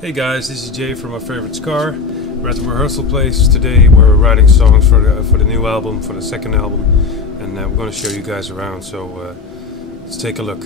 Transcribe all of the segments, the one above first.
Hey guys, this is Jay from My Favorite Scar. We're at the rehearsal place today we're writing songs for the, for the new album, for the second album, and uh, we're going to show you guys around, so uh, let's take a look.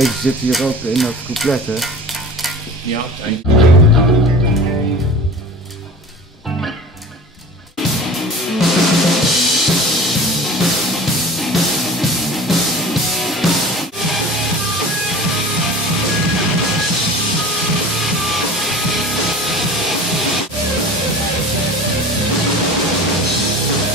zit hier ook in dat couplet, hè?